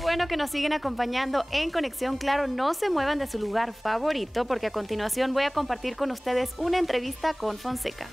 bueno que nos siguen acompañando en Conexión Claro. No se muevan de su lugar favorito porque a continuación voy a compartir con ustedes una entrevista con Fonseca.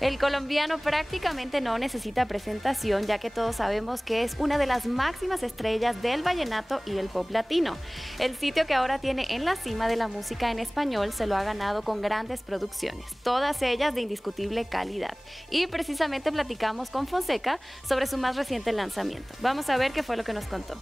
El colombiano prácticamente no necesita presentación ya que todos sabemos que es una de las máximas estrellas del vallenato y el pop latino. El sitio que ahora tiene en la cima de la música en español se lo ha ganado con grandes producciones, todas ellas de indiscutible calidad. Y precisamente platicamos con Fonseca sobre su más reciente lanzamiento. Vamos a ver qué fue lo que nos contó.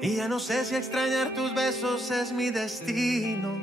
Y ya no sé si extrañar tus besos es mi destino.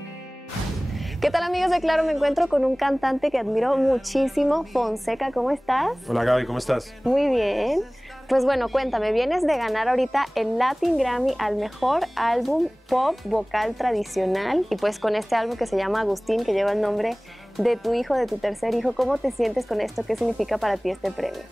¿Qué tal amigos de Claro? Me encuentro con un cantante que admiro muchísimo, Fonseca, ¿cómo estás? Hola Gaby, ¿cómo estás? Muy bien. Pues bueno, cuéntame, vienes de ganar ahorita el Latin Grammy al mejor álbum pop vocal tradicional y pues con este álbum que se llama Agustín, que lleva el nombre de tu hijo, de tu tercer hijo, ¿cómo te sientes con esto? ¿Qué significa para ti este premio?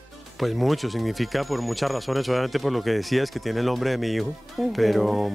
Pues mucho, significa por muchas razones, obviamente por lo que decías que tiene el nombre de mi hijo, pero,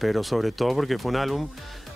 pero sobre todo porque fue un álbum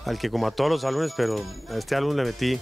al que como a todos los álbumes, pero a este álbum le metí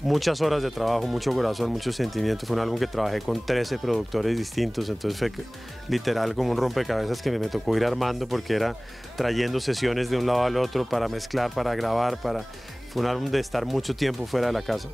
muchas horas de trabajo, mucho corazón, mucho sentimiento. Fue un álbum que trabajé con 13 productores distintos, entonces fue literal como un rompecabezas que me tocó ir armando porque era trayendo sesiones de un lado al otro para mezclar, para grabar, para... Fue un álbum de estar mucho tiempo fuera de la casa.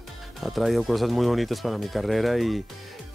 Ha traído cosas muy bonitas para mi carrera y,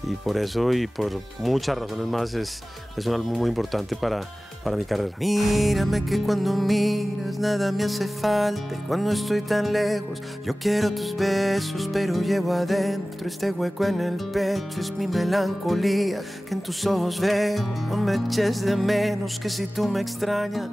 y por eso y por muchas razones más es, es un álbum muy importante para, para mi carrera. Mírame que cuando miras nada me hace falta y cuando estoy tan lejos yo quiero tus besos pero llevo adentro este hueco en el pecho es mi melancolía que en tus ojos veo no me eches de menos que si tú me extrañas.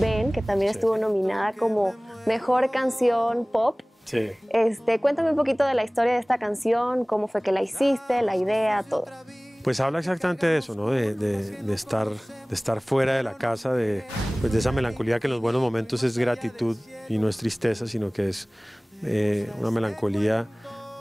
Ben, que también estuvo nominada como mejor canción pop Sí. Este, cuéntame un poquito de la historia de esta canción, cómo fue que la hiciste, la idea, todo. Pues habla exactamente de eso, ¿no? De, de- de estar, de estar fuera de la casa, de, pues de esa melancolía que en los buenos momentos es gratitud y no es tristeza, sino que es eh, una melancolía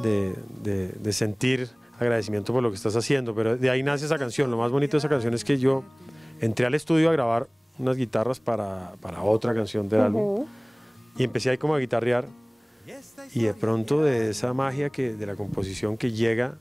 de, de- de sentir agradecimiento por lo que estás haciendo. Pero de ahí nace esa canción. Lo más bonito de esa canción es que yo entré al estudio a grabar unas guitarras para, para otra canción del álbum y empecé ahí como a guitarrear y de pronto de esa magia que de la composición que llega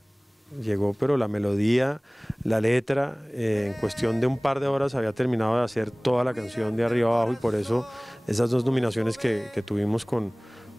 llegó pero la melodía la letra eh, en cuestión de un par de horas había terminado de hacer toda la canción de arriba abajo y por eso esas dos nominaciones que, que tuvimos con,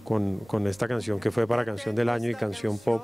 con, con esta canción que fue para canción del año y canción pop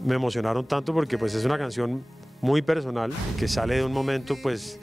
me emocionaron tanto porque pues es una canción muy personal que sale de un momento pues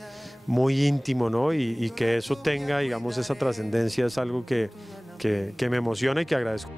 muy íntimo, ¿no? Y, y que eso tenga, digamos, esa trascendencia es algo que, que, que me emociona y que agradezco.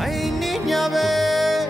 Ay niña ve,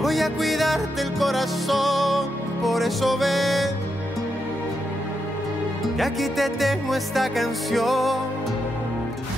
voy a cuidarte el corazón, por eso ve, que aquí te tengo esta canción.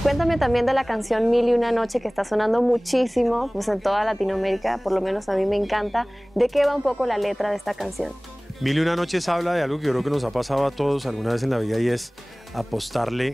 Cuéntame también de la canción Mil y una noche que está sonando muchísimo pues en toda Latinoamérica, por lo menos a mí me encanta. ¿De qué va un poco la letra de esta canción? Mil y una noches habla de algo que yo creo que nos ha pasado a todos alguna vez en la vida y es apostarle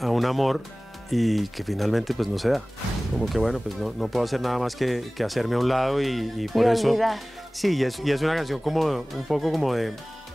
a un amor y que finalmente pues no se da. Como que bueno, pues no, no puedo hacer nada más que, que hacerme a un lado y, y por Y eso... Sí, y es, y es una canción como un poco como de,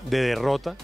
de derrota,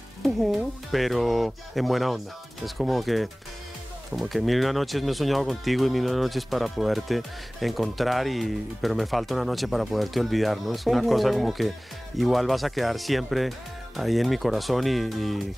pero en buena onda. Es como que, como que mil y una noches me he soñado contigo y mil y una noches para poderte encontrar, y, pero me falta una noche para poderte olvidar, ¿no? Es una cosa como que igual vas a quedar siempre ahí en mi corazón y, y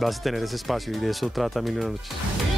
vas a tener ese espacio y de eso trata mil y una noches.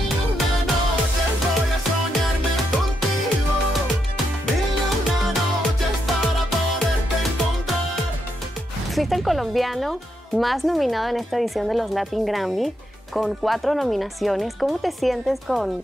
Fuiste el colombiano más nominado en esta edición de los Latin Grammy, con cuatro nominaciones. ¿Cómo te sientes con,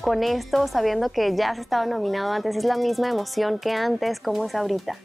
con esto, sabiendo que ya has estado nominado antes? ¿Es la misma emoción que antes? ¿Cómo es ahorita?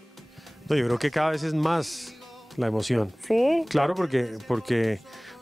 No, yo creo que cada vez es más la emoción. ¿Sí? Claro, porque, porque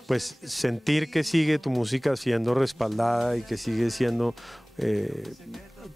pues sentir que sigue tu música siendo respaldada y que sigue siendo eh,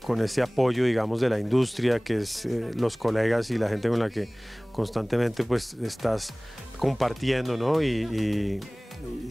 con ese apoyo, digamos, de la industria, que es eh, los colegas y la gente con la que constantemente pues estás compartiendo, ¿no? Y,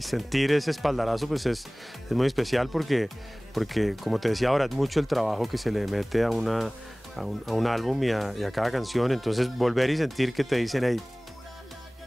sentir ese espaldarazo pues es, es muy especial porque, porque, como te decía ahora, es mucho el trabajo que se le mete a, una, a, un, a un álbum y a, y a cada canción, entonces volver y sentir que te dicen, hey,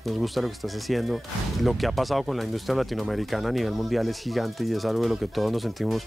nos gusta lo que estás haciendo. Lo que ha pasado con la industria latinoamericana a nivel mundial es gigante y es algo de lo que todos nos sentimos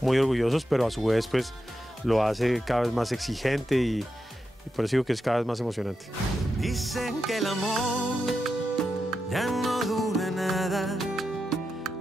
muy orgullosos, pero a su vez pues lo hace cada vez más exigente y, y por eso digo que es cada vez más emocionante. Dicen que el amor ya no dura nada.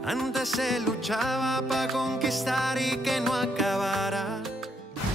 Antes se luchaba para conquistar y que no acabara.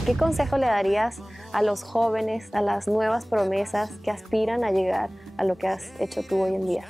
¿Qué consejo le darías a los jóvenes, a las nuevas promesas que aspiran a llegar a lo que has hecho tú hoy en día?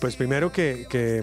Pues primero que, que,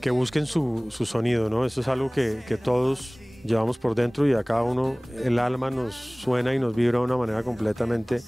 que busquen su, su, sonido, ¿no? Eso es algo que, que, todos llevamos por dentro y a cada uno el alma nos suena y nos vibra de una manera completamente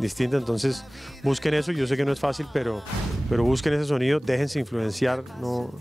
distinta. Entonces busquen eso, yo sé que no es fácil, pero, pero busquen ese sonido, déjense influenciar, no,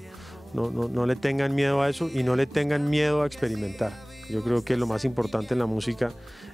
no, no, no le tengan miedo a eso y no le tengan miedo a experimentar. Yo creo que lo más importante en la música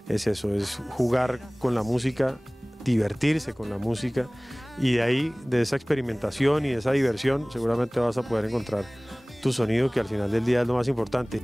es eso, es jugar con la música, divertirse con la música y de ahí, de esa experimentación y de esa diversión, seguramente vas a poder encontrar tu sonido que al final del día es lo más importante.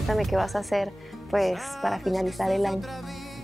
Cuéntame qué vas a hacer pues para finalizar el año.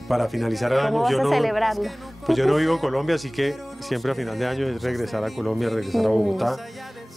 Para finalizar el año, yo no, celebrarlo? Pues yo no vivo en Colombia, así que siempre a final de año es regresar a Colombia, regresar a Bogotá,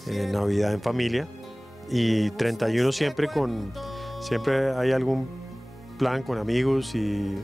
eh, Navidad en familia y 31 siempre con, siempre hay algún plan con amigos y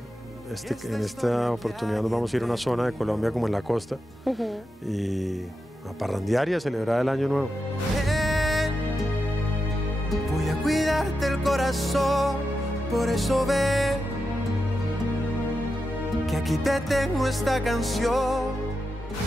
este, en esta oportunidad nos vamos a ir a una zona de Colombia como en la costa y a parrandear y a celebrar el año nuevo. Corazón, por eso ve que aquí te tengo esta canción.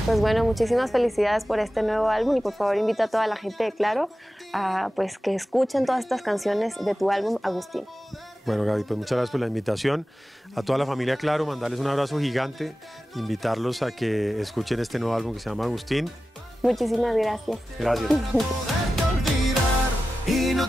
Pues bueno, muchísimas felicidades por este nuevo álbum y por favor invita a toda la gente de Claro a pues que escuchen todas estas canciones de tu álbum Agustín. Bueno, Gaby, pues muchas gracias por la invitación. A toda la familia Claro, mandarles un abrazo gigante, invitarlos a que escuchen este nuevo álbum que se llama Agustín. Muchísimas gracias. Gracias.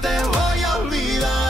te voy a olvidar.